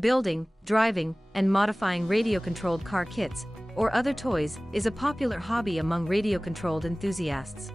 Building, driving, and modifying radio-controlled car kits, or other toys, is a popular hobby among radio-controlled enthusiasts.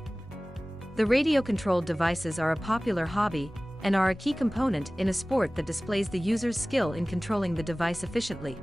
The radio-controlled devices are a popular hobby, and are a key component in a sport that displays the user's skill in controlling the device efficiently.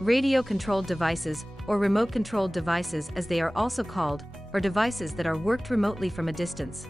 Radio-controlled devices, or remote-controlled devices as they are also called, are devices that are worked remotely from a distance.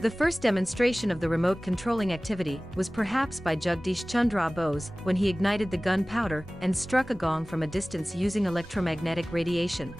The first demonstration of the remote controlling activity was perhaps by Jagdish Chandra Bose when he ignited the gunpowder and struck a gong from a distance using electromagnetic radiation.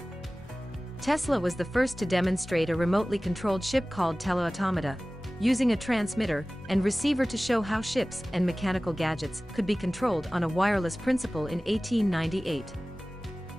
Tesla was the first to demonstrate a remotely controlled ship called teleautomata, using a transmitter and receiver to show how ships and mechanical gadgets could be controlled on a wireless principle in 1898.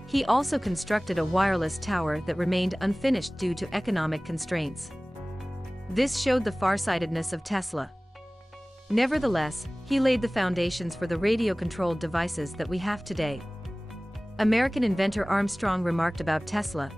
He also constructed a wireless tower that remained unfinished due to economic constraints. This showed the farsightedness of Tesla. Nevertheless, he laid the foundations for the radio-controlled devices that we have today. American inventor Armstrong remarked about Tesla,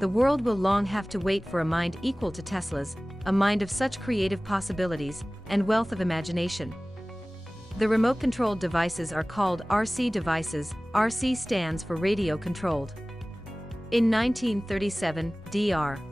the world will long have to wait for a mind equal to Tesla's, a mind of such creative possibilities and wealth of imagination. The remote-controlled devices are called RC devices, RC stands for radio-controlled. In 1937, Dr.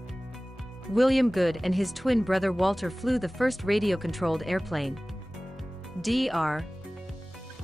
William Good and his twin brother Walter flew the first radio-controlled airplane. Dr.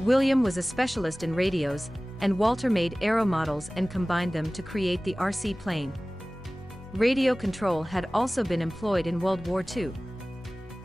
William was a specialist in radios, and Walter made aero models and combined them to create the RC plane. Radio control had also been employed in World War II.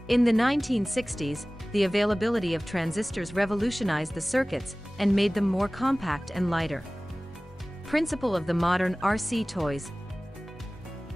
In the 1960s, the availability of transistors revolutionized the circuits and made them more compact and lighter. Principle of the modern RC toys,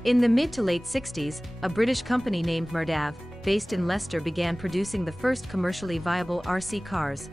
in the mid to late 60s, a British company named Mardave, based in Leicester began producing the first commercially viable RC cars.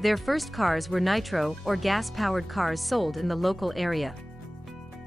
Their first cars were nitro or gas-powered cars sold in the local area.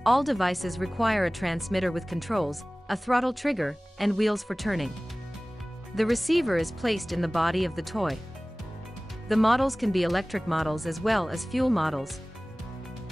All devices require a transmitter with controls, a throttle trigger, and wheels for turning. The receiver is placed in the body of the toy. The models can be electric models as well as fuel models.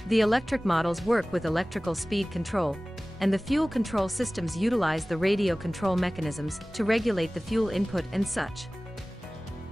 The electric models work with electrical speed control, and the fuel control systems utilize the radio control mechanisms to regulate the fuel input and such.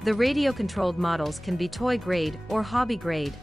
The radio-controlled models can be toy-grade or hobby-grade.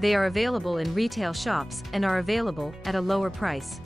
They are available in retail shops and are available at a lower price.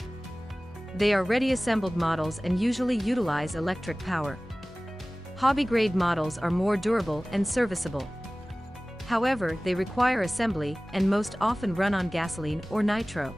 They are ready-assembled models and usually utilize electric power. Hobby-grade models are more durable and serviceable. However, they require assembly and most often run on gasoline or nitro.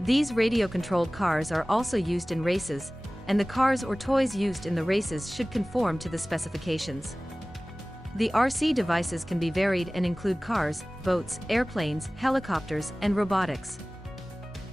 These radio-controlled cars are also used in races, and the cars or toys used in the races should conform to the specifications. The RC devices can be varied and include cars, boats, airplanes, helicopters, and robotics.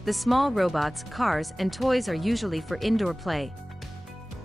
The small robots, cars, and toys are usually for indoor play.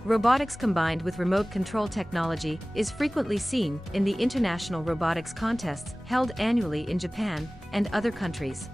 Robotics combined with remote control technology is frequently seen in the international robotics contests held annually in Japan and other countries.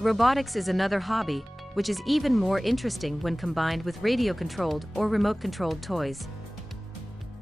Robotics is another hobby, which is even more interesting when combined with radio-controlled or remote-controlled toys.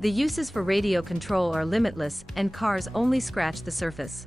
The uses for radio control are limitless and cars only scratch the surface.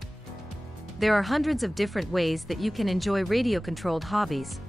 There are hundreds of different ways that you can enjoy radio-controlled hobbies.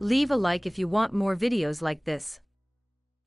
Leave a like if you want more videos like this.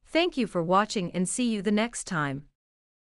Thank you for watching and see you the next time.